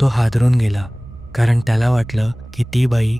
तो हादरून गेला कारण त्याला वाटलं की ती बाई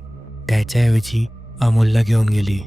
त्याच्याऐवजी अमूलला घेऊन गेली.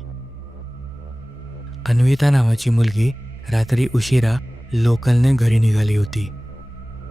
अन्विता नावाची मुलगी रात्री उशिरा लोकलने घरी निघाली होती.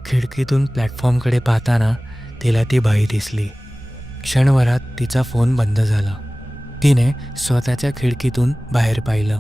खिडकीतून प्लॅटफॉर्मकडे पाहताना तिला ती बाई दिसली. क्षणभरात तिचा फोन बंद झाला. तिने स्वतःच्या खिडकीतून बाहेर पाहिलं.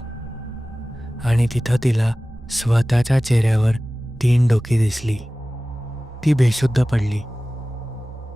आणि तिथं तिला स्वतःच्या चेहऱ्यावर तीन डोकी दिसली. ती बेशुद्ध पडली.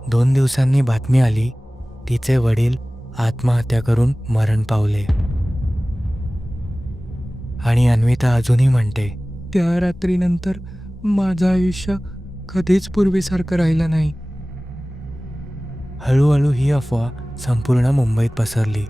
दोन दिवसांनी बातमी आली तिचे वडील आत्महत्या करून मरण पावले. आणि अन्विता अजूनही म्हणते त्या रात्रीनंतर माझं आयुष्य कधीच पूर्वीसारखं राहिलं नाही. हळूहळू ही अफवा संपूर्ण मुंबईत पसरली.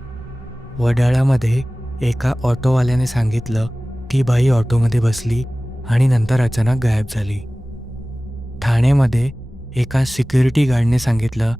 वडाळ्यामध्ये एका ऑटोवाल्याने सांगितलं ती बाई ऑटोमध्ये बसली आणि नंतर अचानक गायब झाली. ठाणेमध्ये एका सिक्युरिटी गार्डने सांगितलं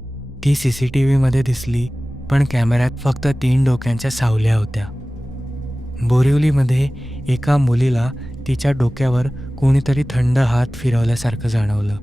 ती सी सी टी व्हीमध्ये दिसली पण कॅमेऱ्यात फक्त तीन डोक्यांच्या सावल्या होत्या. बोरिवलीमध्ये एका मुलीला तिच्या डोक्यावर कोणीतरी थंड हात फिरवल्यासारखं जाणवलं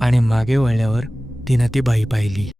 आणि मागे वळल्यावर तिनं ती बाई पाहिली.